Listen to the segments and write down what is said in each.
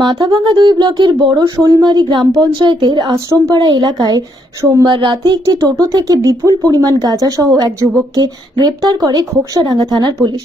মাথাভাঙ্গা দুই ব্লকের বড় শোলমারি গ্রাম পঞ্চায়েতের আশ্রমপাড়া এলাকায় সোমবার রাতে একটি টোটো থেকে বিপুল পরিমাণ গাঁজাসহ এক যুবককে গ্রেপ্তার করে খোকসাডাঙ্গা থানার পুলিশ।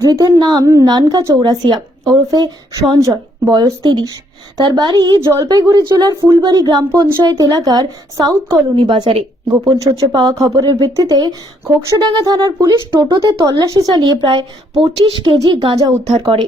ধৃতের নাম নানকা চৌরাসিয়া, ওরফে সঞ্জয়, বয়স তিরিশ। তার বাড়ি জলপাইগুড়ি জেলার ফুলবাড়ি গ্রাম পঞ্চায়েত এলাকার সাউথ কলোনি বাজারে। গোপন সূত্রে পাওয়া খবরের ভিত্তিতে খোকসাডাঙ্গা থানার পুলিশ টোটোতে তল্লাশি চালিয়ে প্রায় পঁচিশ কেজি গাঁজা উদ্ধার করে।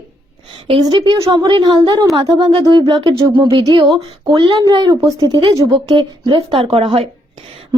এসডিপিও সমরেন হালদার ও মাথাভাঙ্গা দুই ব্লকের যুগ্ম বিডিও কল্যাণ রায়ের উপস্থিতিতে যুবককে গ্রেফতার করা হয়।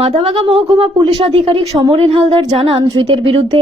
মাথাভাঙ্গা মহকুমা পুলিশ আধিকারিক সমরেন হালদার জানান, ধৃতের বিরুদ্ধে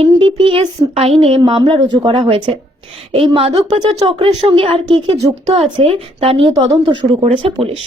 এনডিপিএস আইনে মামলা রুজু করা হয়েছে। এই মাদক পাচার চক্রের সঙ্গে আর কে কে যুক্ত আছে তা নিয়ে তদন্ত শুরু করেছে পুলিশ।